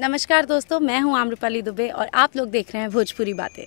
नमस्कार दोस्तों मैं हूँ आम्रपाली दुबे और आप लोग देख रहे हैं भोजपुरी बातें।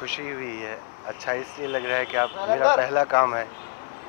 खुशी हुई है अच्छा इसलिए लग रहा है कि आप मेरा पहला काम है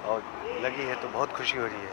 और लगी है तो बहुत खुशी हो रही है।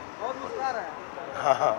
हैं। हाँ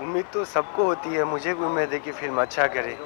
उम्मीद तो सबको होती है मुझे भी उम्मीद है कि फ़िल्म अच्छा करे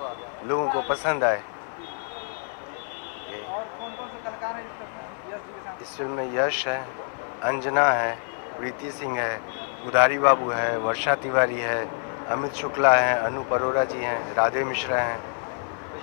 लोगों को पसंद आए। इस फ़िल्म में? यश है अंजना है प्रीति सिंह है उदारी बाबू है वर्षा तिवारी है अमित शुक्ला हैं अनु परोरा जी हैं राधे मिश्रा हैं।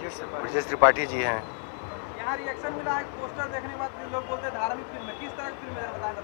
ब्रजेश त्रिपाठी जी हैं। यहाँ रिएक्शन मिला है पोस्टर देखने के बाद लोग बोलते हैं धार्मिक फ़िल्म है। किस तरह की फ़िल्म है? बताएँ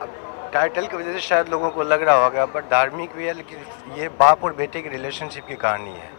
अब टाइटल की वजह से शायद लोगों को लग रहा होगा बट धार्मिक भी है लेकिन ये बाप और बेटे की रिलेशनशिप की कहानी है।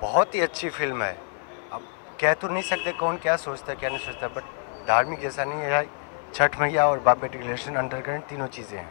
बहुत ही अच्छी फ़िल्म है। अब कह तो नहीं सकते कौन क्या सोचता है क्या नहीं सोचता बट धार्मिक जैसा नहीं है। छठ मैया और बाप बेटे की रिलेशन अंडरकरेंट तीनों चीज़ें हैं।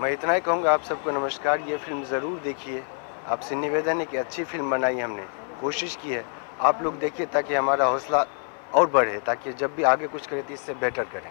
मैं इतना ही कहूँगा आप सबको नमस्कार। ये फ़िल्म ज़रूर देखिए। आपसे निवेदन है कि अच्छी फ़िल्म बनाई हमने। कोशिश की है। आप लोग देखिए ताकि हमारा हौसला और बढ़े ताकि जब भी आगे कुछ करें तो इससे बेटर करें।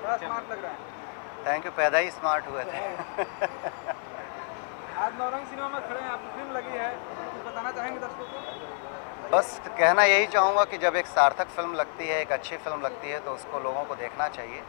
बड़ा स्मार्ट लग रहा है थैंक यू पैदा ही स्मार्ट हुए थे। आज नौरंग सिनेमा में खड़े हैं आपकी फ़िल्म लगी है कुछ बताना चाहेंगे दर्शकों को? बस कहना यही चाहूँगा कि जब एक सार्थक फ़िल्म लगती है एक अच्छी फ़िल्म लगती है तो उसको लोगों को देखना चाहिए।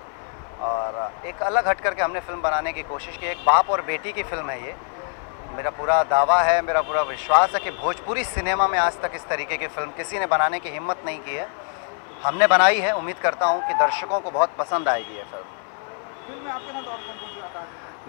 और एक अलग हट करके हमने फ़िल्म बनाने की कोशिश की। एक बाप और बेटी की फ़िल्म है ये। मेरा पूरा दावा है मेरा पूरा विश्वास है कि भोजपुरी सिनेमा में आज तक इस तरीके की फ़िल्म किसी ने बनाने की हिम्मत नहीं की है। हमने बनाई है उम्मीद करता हूँ कि दर्शकों को बहुत पसंद आएगी ये फ़िल्म।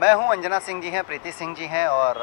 में है? अंजना सिंह जी हैं प्रीति सिंह जी हैं और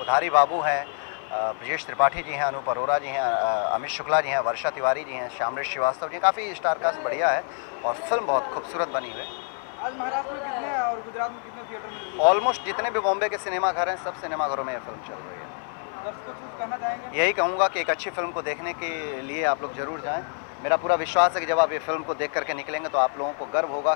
उधारी बाबू हैं ब्रजेश त्रिपाठी जी हैं अनूप अरोरा जी हैं अमित शुक्ला जी हैं वर्षा तिवारी जी हैं श्यामरेश श्रीवास्तव जी काफ़ी स्टार कास्ट बढ़िया है और फ़िल्म बहुत खूबसूरत बनी हुई है। आज महाराष्ट्र में कितने और गुजरात में कितने थिएटर में ऑलमोस्ट जितने भी बॉम्बे के सिनेमा घर हैं सब सिनेमाघरों में ये फ़िल्म चल रही है। यही कहूँगा कि एक अच्छी फ़िल्म को देखने के लिए आप लोग ज़रूर जाएँ। मेरा पूरा विश्वास है कि जब आप ये फ़िल्म को देख करके निकलेंगे तो आप लोगों को गर्व होगा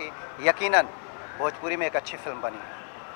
कि यकीनन भोजपुरी में एक अच्छी फ़िल्म बनी है।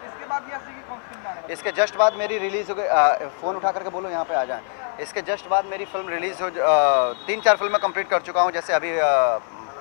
इसके बाद फ़िल्म? इसके जस्ट बाद मेरी रिलीज़ हो गई फ़ोन उठा करके बोलो यहाँ पे आ जाएँ। इसके जस्ट बाद मेरी फ़िल्म रिलीज़ हो तीन चार फ़िल्में कंप्लीट कर चुका हूँ जैसे अभी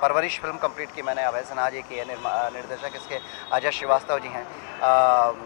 परवरिश फ़िल्म कंप्लीट की मैंने अभय सिन्हा जी की है निर्देशक इसके अजय श्रीवास्तव जी हैं।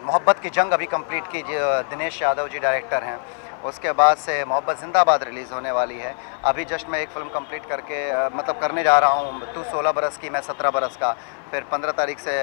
मोहब्बत की जंग अभी कंप्लीट की दिनेश यादव जी डायरेक्टर हैं। उसके बाद से मोहब्बत जिंदाबाद रिलीज़ होने वाली है। अभी जस्ट मैं एक फ़िल्म कंप्लीट करके मतलब करने जा रहा हूँ, तू सोलह बरस की, मैं सत्रह बरस का। फिर पंद्रह तारीख से,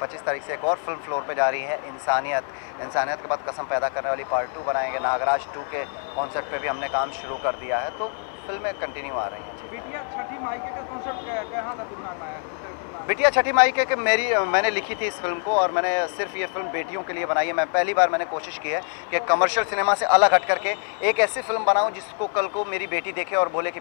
पच्चीस तारीख से एक और फ़िल्म फ्लोर पे जा रही है, इंसानियत। इंसानियत के बाद कसम पैदा करने वाली पार्ट टू बनाएँगे। नागराज टू के कॉन्सेप्ट पे भी हमने काम शुरू कर दिया है तो फ़िल्में कंटिन्यू आ रही हैं बिटिया छठी मायके का कॉन्सेप्ट कहाँ में आया की? बिटिया छठी माई के कि मेरी मैंने लिखी थी इस फ़िल्म को और मैंने सिर्फ़ ये फ़िल्म बेटियों के लिए बनाई है। मैं पहली बार मैंने कोशिश की है कि कमर्शियल सिनेमा से अलग हट करके एक ऐसी फ़िल्म बनाऊँ जिसको कल को मेरी बेटी देखे और बोले कि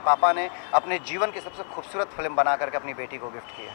पापा ने अपने जीवन की सबसे खूबसूरत फ़िल्म बना करके अपनी बेटी को गिफ्ट किया।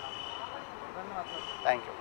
थैंक यू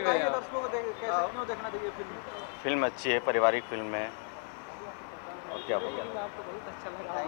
है यार। दर्शकों को देख कैसे क्यों देखना चाहिए फ़िल्म? फ़िल्म अच्छी है पारिवारिक फ़िल्म है। और क्या बोलूँ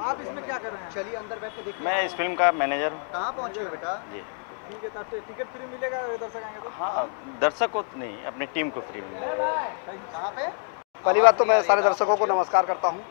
आप इसमें क्या कर रहे हैं? चलिए अंदर बैठ के देखिए। मैं इस फ़िल्म का मैनेजर हूँ। कहाँ पहुँचे हो बेटा? जी। ठीक है तो टिकट फ्री मिलेगा दर्शक आएँगे तो। हाँ दर्शक को नहीं अपनी टीम को फ्री मिलेगा। कहाँ पे? पहली बात तो मैं सारे दर्शकों को नमस्कार करता हूँ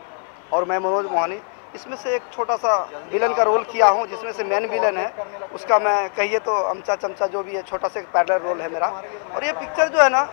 और मैं मनोज मोहानी। इसमें से एक छोटा सा विलन का रोल किया हूँ जिसमें से मेन विलन है। उसका मैं कहिए तो अमचा चमचा जो भी है छोटा सा एक पैरलर रोल है मेरा। और ये पिक्चर जो है ना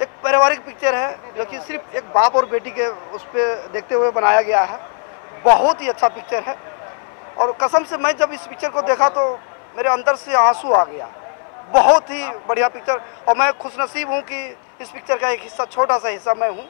एक पारिवारिक पिक्चर है जो कि सिर्फ़ एक बाप और बेटी के उस पर देखते हुए बनाया गया है। बहुत ही अच्छा पिक्चर है। और कसम से मैं जब इस पिक्चर को देखा तो मेरे अंदर से आँसू आ गया। बहुत ही बढ़िया पिक्चर और मैं खुशनसीब हूँ कि इस पिक्चर का एक हिस्सा छोटा सा हिस्सा मैं हूँ।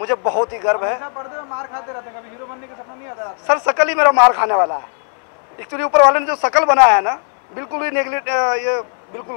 मुझे बहुत ही गर्व है। हमेशा पर्दे में मार खाते रहते हैं। कभी हीरो बनने का सपना नहीं आता सर सकल ही मेरा मार खाने वाला है। एक्चुअली ऊपर वाले ने जो शकल बनाया है ना बिल्कुल भी नेगलेक्ट ये बिल्कुल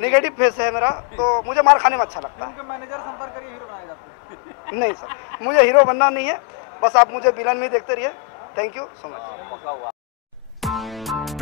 नेगेटिव फेस है मेरा तो मुझे मार खाने में अच्छा लगता है। मैनेजर संपर्क करिए हीरो बनाया जाते है। नहीं सर मुझे हीरो बनना नहीं है बस आप मुझे विलन में देखते रहिए। Thank you so much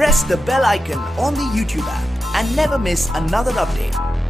Press the bell icon on the YouTube app and never miss another update.